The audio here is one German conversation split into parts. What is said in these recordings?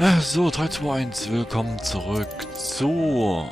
Äh, So, 3, 2, 1, willkommen zurück zu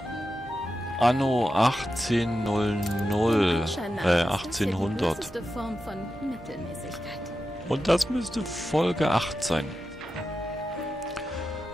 Anno 1800, äh, 1800. Form von Mittelmäßigkeit. Und das müsste Folge 8 sein.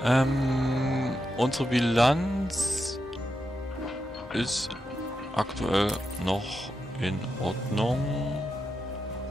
Ähm, unsere Bilanz ist aktuell noch in Ordnung.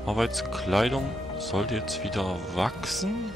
Arbeitskleidung sollte jetzt wieder wachsen.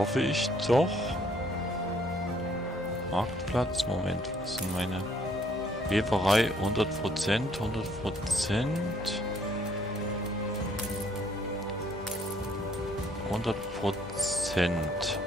Hoffe ich doch. Marktplatz, Moment, was sind meine... Weberei 100%, 100%. 100 Prozent.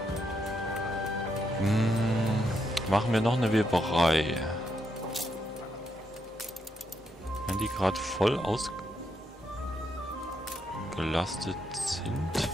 Hm, machen wir noch eine Weberei. Wenn die gerade voll ausgelastet sind,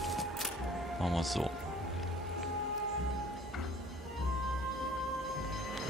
machen wir so.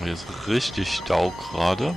Hier ist richtig Stau gerade.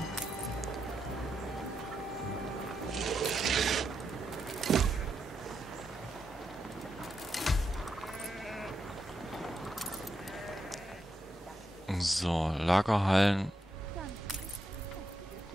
So, Lagerhallen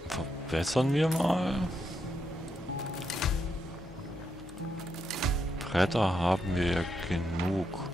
verbessern wir mal. Bretter haben wir genug.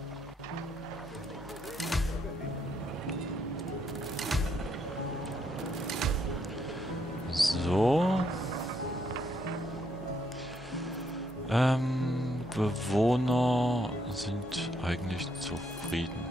Ähm, Bewohner sind eigentlich zufrieden.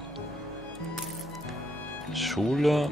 Schule.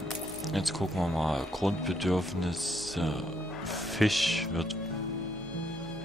Jetzt gucken wir mal. Grundbedürfnisse. Fisch wird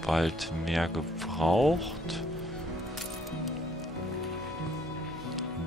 bald mehr gebraucht.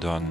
Dann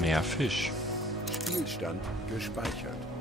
mehr Fisch. Spielstand gespeichert.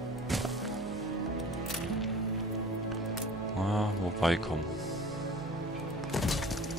Ah, wobei, komm.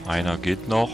Einer geht noch.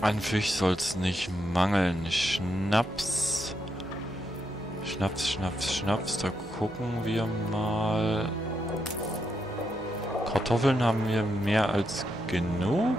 An Fisch soll es nicht mangeln. Schnaps. Schnaps, Schnaps, Schnaps. Da gucken wir mal. Kartoffeln haben wir mehr als genug.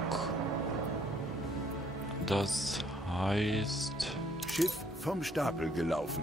Das heißt... Schiff vom Stapel gelaufen.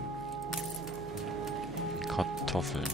Kartoffeln.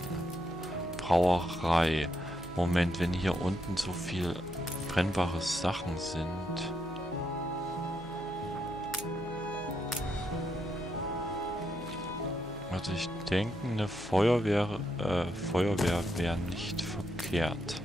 Brauerei. Moment, wenn hier unten so viel brennbare Sachen sind. Also ich denke, eine Feuerwehr, äh, Feuerwehr wäre nicht verkehrt.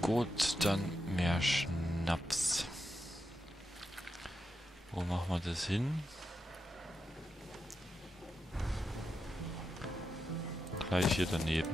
Gut, dann mehr Schnaps. Wo machen wir das hin? Gleich hier daneben.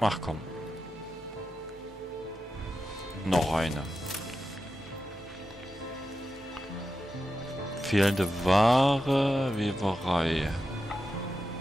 Ach komm. Noch eine. Fehlende Ware, Weberei.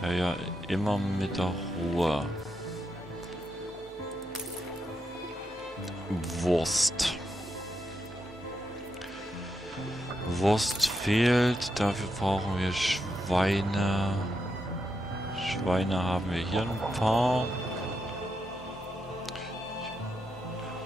Ja, ja, immer mit der Ruhe. Wurst. Wurst fehlt, dafür brauchen wir Schweine. Schweine haben wir hier ein paar.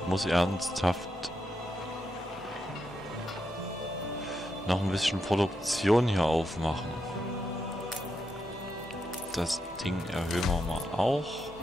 Ich muss ernsthaft noch ein bisschen Produktion hier aufmachen. Das Ding erhöhen wir mal auch.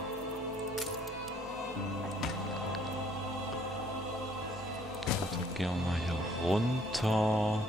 Gehen wir mal hier runter.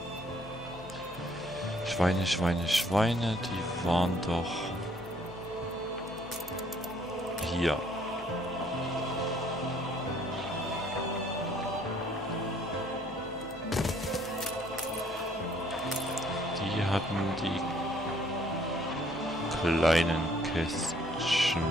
Schweine, Schweine, Schweine, die waren doch hier. Die hatten die kleinen Kästchen.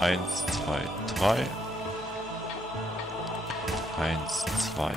Eins, zwei, drei. Eins, zwei.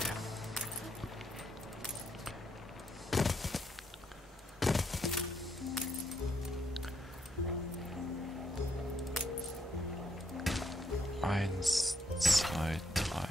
Eins, zwei, drei,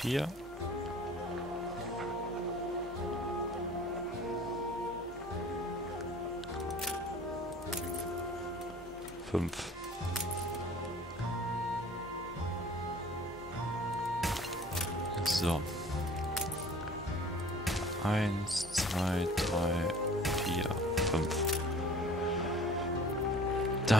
vier.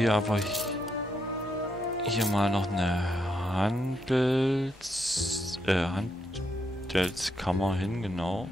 Wir aber hier mal noch eine Handels... Äh, Handelskammer hin, genau.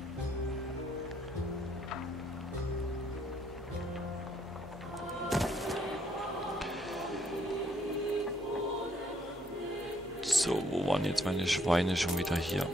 So, wo waren jetzt meine Schweine schon wieder hier?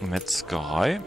Metzgerei.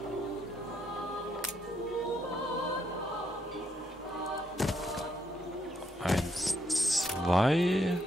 Zwei.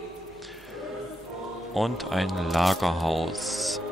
Und ein Lagerhaus.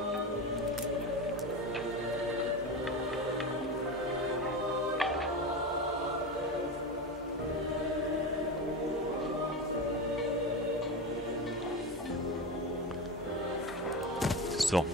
So.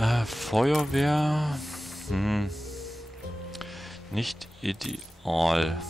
Äh, Feuerwehr. Hm. Nicht ideal.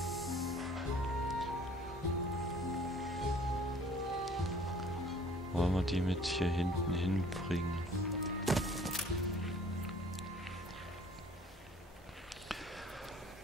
Wollen wir die mit hier hinten hinbringen?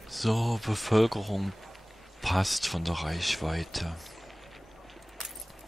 So, Bevölkerung passt von der Reichweite.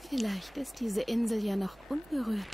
Vielleicht ist diese Insel ja noch unberührt.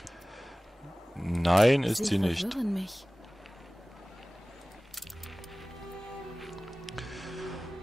Nein, ist Sie sie nicht. mich.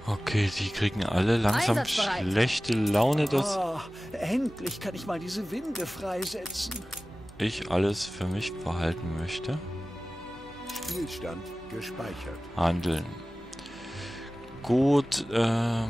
Okay, die kriegen alle langsam schlechte Laune, dass Oh, endlich kann ich mal diese Winde freisetzen. ich alles für mich behalten möchte. Spielstand gespeichert. Handeln. Gut, ähm,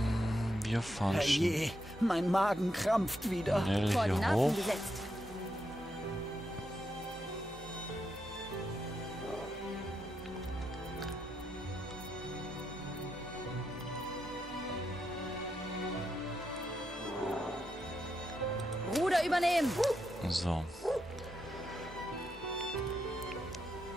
wir fahren Herrje, mein Magen krampft wieder. schnell hier hoch. Koordinaten gesetzt.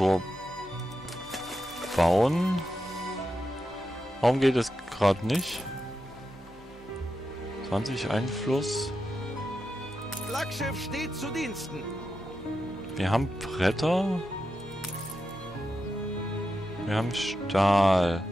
Kontur bauen. Warum geht es gerade nicht? 20 Einfluss. Flaggschiff steht zu Diensten. Wir haben Bretter. Wir haben Stahl.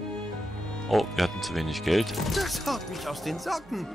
Oh, wir hatten zu wenig Geld. Das haut mich aus den Socken.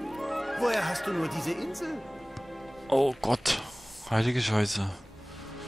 Woher hast du nur diese Insel? Oh Gott. Heilige Scheiße.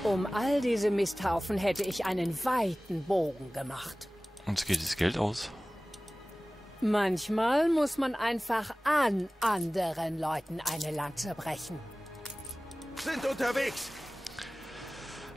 Um all diese Misthaufen hätte ich einen weiten Bogen gemacht. Uns geht das Geld aus. Manchmal muss man einfach an anderen Leuten eine Lanze brechen. Sind unterwegs.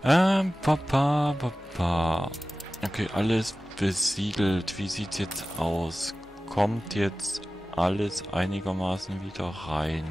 Ähm, Papa, Papa. Okay, alles besiedelt. Wie sieht's jetzt aus? Kommt jetzt alles einigermaßen wieder rein?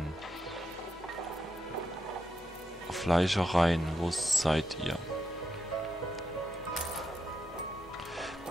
Fleischereien, wo seid ihr?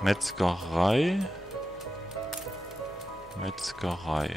Metzgerei. Metzgerei.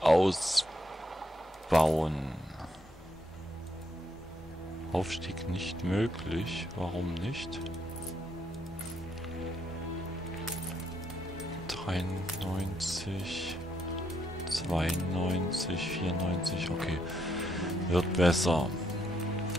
Ausbauen. Aufstieg nicht möglich. Warum nicht? 93, 92, 94, okay. Wird besser.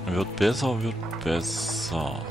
Wird besser, wird besser.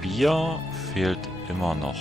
Bier fehlt immer noch.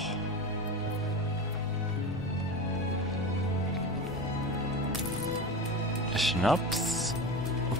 Schnaps,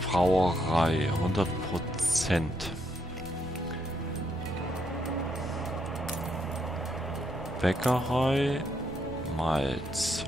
Brauerei, 100 Prozent. Bäckerei, Malz.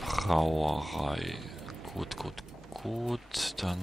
Brauerei. Gut, gut, gut. Dann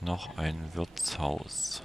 noch ein Wirtshaus.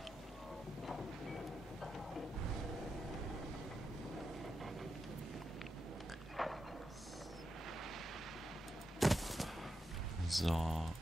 So.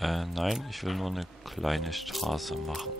Äh, nein, ich will nur eine kleine Straße machen.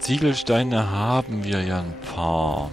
Ziegelsteine haben wir ja ein paar.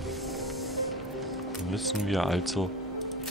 Müssen wir also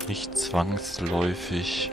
nicht zwangsläufig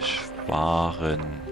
sparen.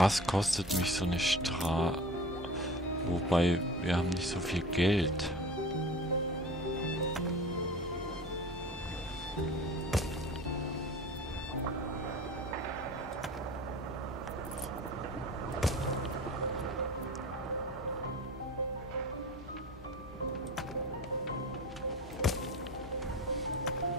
Was kostet mich so eine Stra... Wobei, wir haben nicht so viel Geld.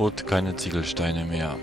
Gut, keine Ziegelsteine mehr.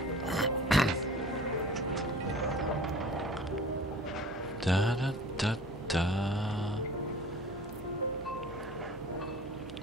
Da, da, da, da.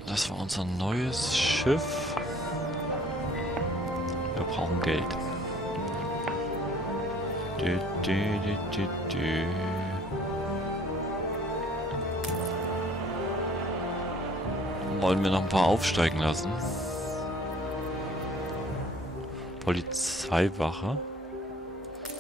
Das war unser neues Schiff. Wir brauchen Geld. Dü, dü, dü, dü. Wollen wir noch ein paar aufsteigen lassen? Polizeiwache?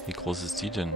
Wie groß ist die denn?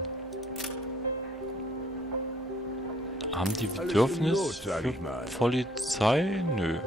Haben die Bedürfnis sag für. Polizei? Nö.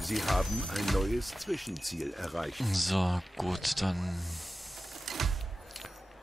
Sie haben ein neues Zwischenziel erreicht. So, gut, dann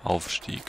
Aufstieg.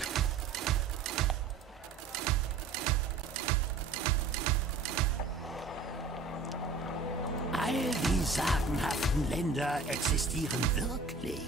Sagenhaften Länder existieren wirklich.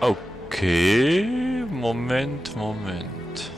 Okay, Moment, Moment.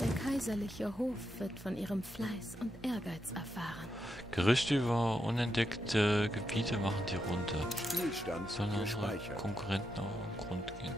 Der kaiserliche Hof wird von ihrem Fleiß und Ehrgeiz erfahren. Gerüchte über unentdeckte Gebiete machen die Runde. Spielstand Sollen unsere. Konkurrenten auf den Grund gehen.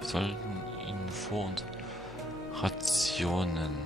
Wir sollten ihnen vor uns Rationen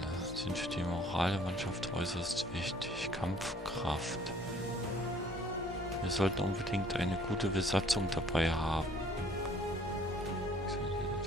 sind für die Moral der Mannschaft äußerst wichtig. Kampfkraft. Wir sollten unbedingt eine gute Besatzung dabei haben.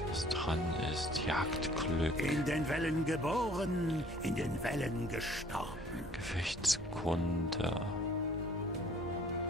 Was dran ist. Jagdglück. In den Wellen geboren, in den Wellen gestorben. Gefechtskunde.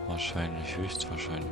Wahrscheinlich, höchstwahrscheinlich.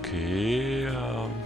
Okay, ähm.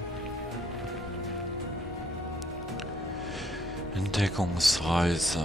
Entdeckungsreise.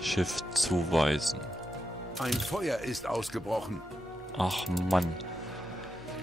Schiff zuweisen. Ein Feuer ist ausgebrochen. Ach Mann.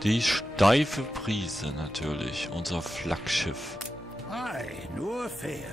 Die steife Brise natürlich. Unser Flaggschiff. Ei, nur fair.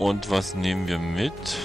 Und was nehmen wir mit?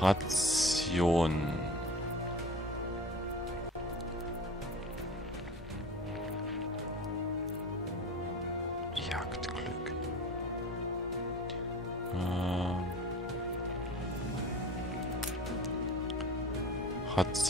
Ration.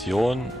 Ration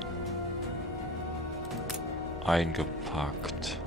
eingepackt.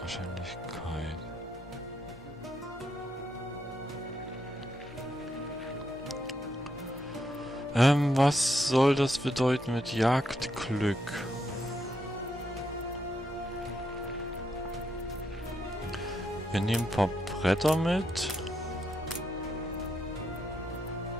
Wahrscheinlichkeit. Ähm, was soll das bedeuten mit Jagdglück? Wir nehmen ein paar Bretter mit.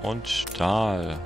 Und Stahl.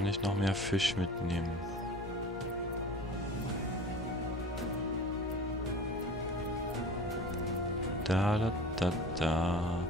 Kann ich noch mehr Fisch mitnehmen? Da, da, da, da.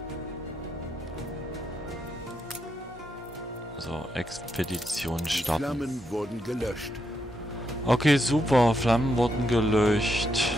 So, Expedition Die starten. Flammen wurden gelöscht. Okay, super. Flammen wurden gelöscht.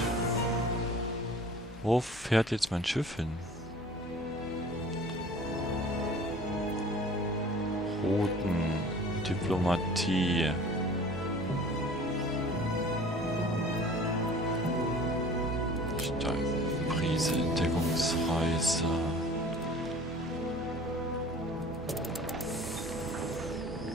Wo fährt jetzt mein Schiff hin? Routen. Diplomatie. diese Entdeckungsreise.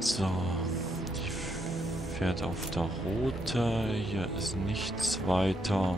So, die fährt auf der Route. Hier ist nichts weiter.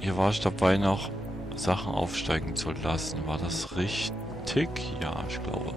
Hier war ich dabei noch Sachen aufsteigen zu lassen. War das richtig? Ja, ich glaube.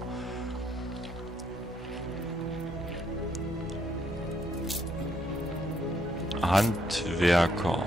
Handwerker.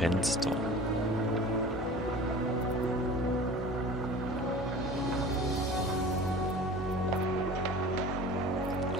Fenster.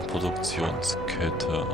Produktionskette.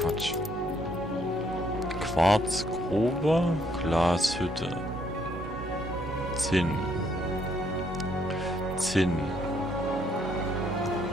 Quatsch. Quarzgrube, Glashütte. Zinn. Zinn.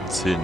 Zinn.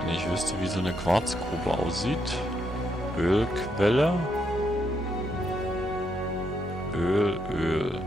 Wenn ich wüsste, wie so eine Quarzgrube aussieht. Ölquelle. Öl, Öl.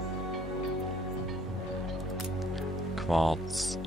Quarz.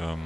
Ähm.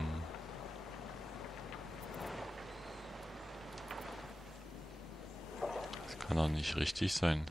Das kann doch nicht richtig sein.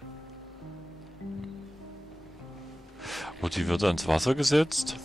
Und die wird ans Wasser gesetzt?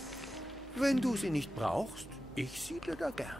Wenn du sie nicht brauchst, ich siedle da gern.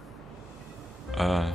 Äh.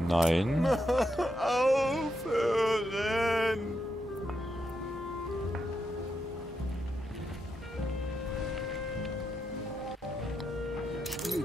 Nein. Aufhören!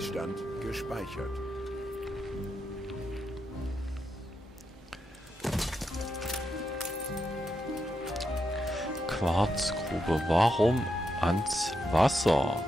Spielstand gespeichert. Quarzgrube. Warum ans Wasser?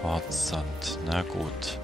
Quarzsand. Na gut.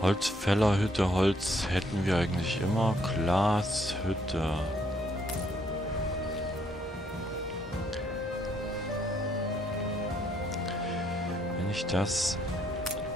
Holzfällerhütte, Holz hätten wir eigentlich immer. Glashütte. Wenn ich das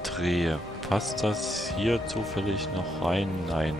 drehe, passt das hier zufällig noch rein? Nein.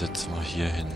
Setzen wir hier hin.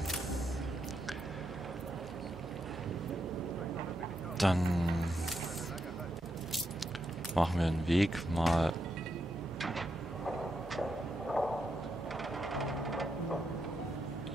Dann machen wir einen Weg mal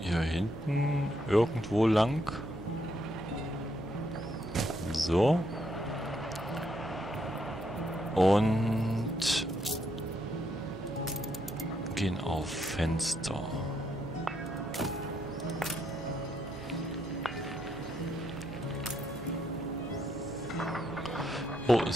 hier hinten irgendwo lang. So. Und gehen auf Fenster.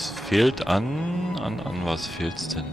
Es fehlt an... An, an was fehlt's denn?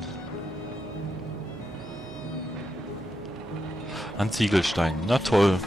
An Ziegelstein. Na toll.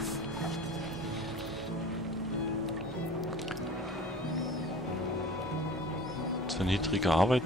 Zu niedrige Arbeit.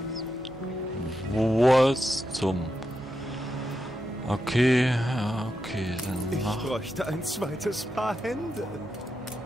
Was zum... Okay, okay, dann Ich mach, bräuchte ein zweites Paar Hände.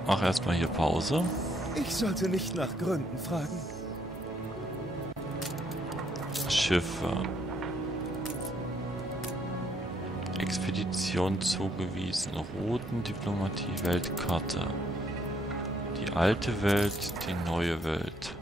mach erstmal hier Pause. Ich sollte nicht nach Gründen fragen. Schiffe. Expedition zugewiesen. Routen, Diplomatie, Weltkarte. Die alte Welt, die neue Welt.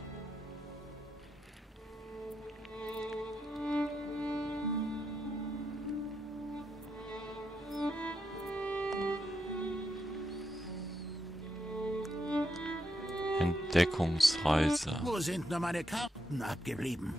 Entdeckungsreise. Wo sind nur meine Karten abgeblieben?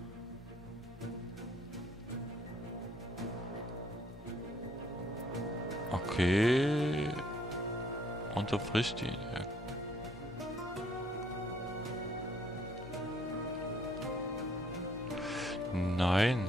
Okay. Unterbricht ihn. Ja. Nein.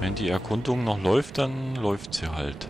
Wenn die Erkundung noch läuft, dann läuft sie halt.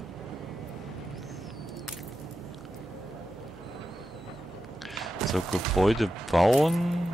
So, Gebäude bauen.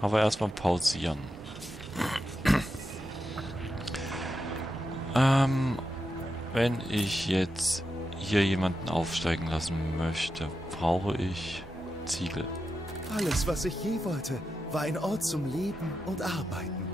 Aber erstmal pausieren. ähm, wenn ich jetzt hier jemanden aufsteigen lassen möchte, brauche ich Ziegel. Alles, was ich je wollte, war ein Ort zum Leben und Arbeiten.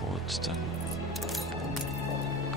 Gut, dann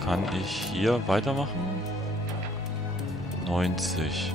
kann ich hier weitermachen. 90.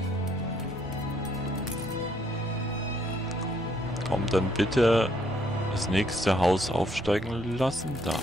Komm, dann bitte das nächste Haus aufsteigen lassen. Da.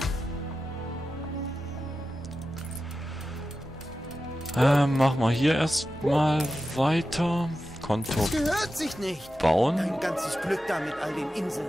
Ähm, machen wir hier erstmal weiter. Konto Das gehört sich nicht. bauen. Ein ganzes Glück da mit all den Inseln.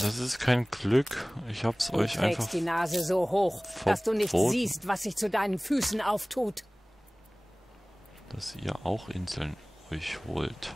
Das ist kein Glück. Ich hab's Du euch einfach... trägst die Nase so hoch, dass du nicht siehst, was sich zu deinen Füßen auftut. Dass ihr auch Inseln euch holt.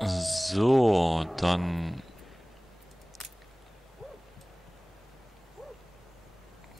So, dann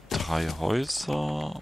drei Häuser.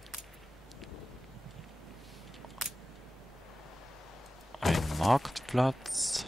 Ein Marktplatz.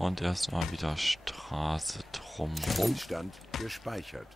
Und erstmal wieder Straße drumherum. Spielstand gespeichert.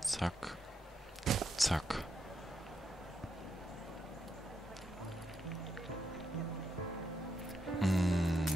Zack. Zack. Hm,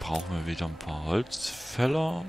brauchen wir wieder ein paar Holzfäller.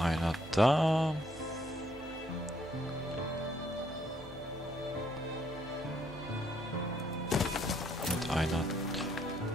Einer da.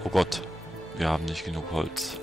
Oh Gott, wir haben nicht genug Holz.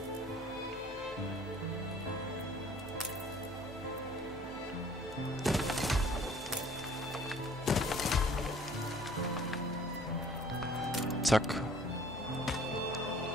Zack.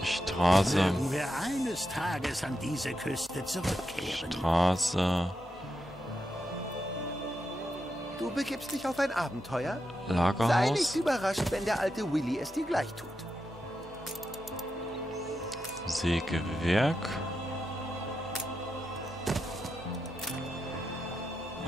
Straße. Werden wir eines Tages an diese Küste zurückkehren. Straße. Du begibst dich auf ein Abenteuer? Sei Lagerhaus. nicht überrascht, wenn der alte Willy es dir gleich tut. Sägewerk.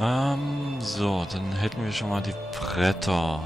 Ähm, so, dann hätten wir schon mal die Bretter.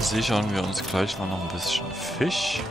Sichern wir uns gleich mal noch ein bisschen Fisch.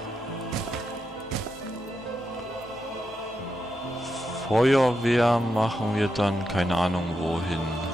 Feuerwehr machen wir dann keine Ahnung wohin.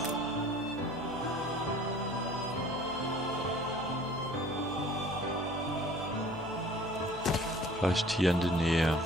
Vielleicht hier in der Nähe.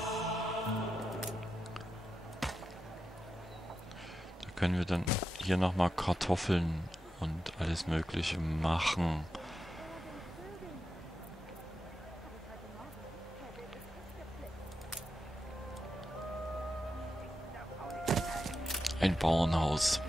Da können wir dann hier nochmal Kartoffeln und alles mögliche machen. Ein Bauernhaus.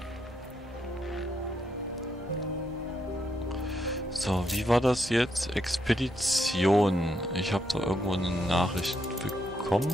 So, wie war das jetzt? Expedition. Ich habe da irgendwo eine Nachricht bekommen.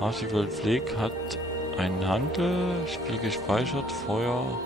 Archibald Pfleg hat einen Handel, Spiel gespeichert, Feuer.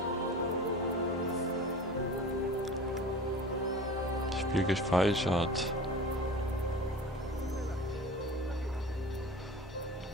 Spiel gespeichert.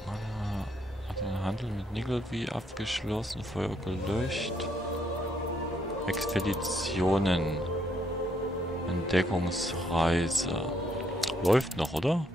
Ah, Hat den Handel mit Nickelby abgeschlossen, Feuer gelöscht. Expeditionen. Entdeckungsreise. Läuft noch, oder?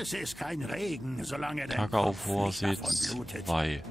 Es ist kein Regen, solange der Tage auf hoher nicht See davon blutet. 2.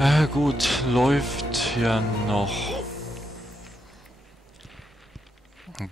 Äh, gut, läuft hier noch.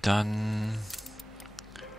Dann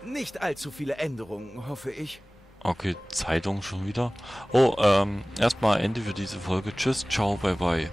Nicht allzu viele Änderungen, hoffe ich. Okay, Zeitung schon wieder. Oh, ähm, erstmal Ende für diese Folge. Tschüss, ciao, bye bye.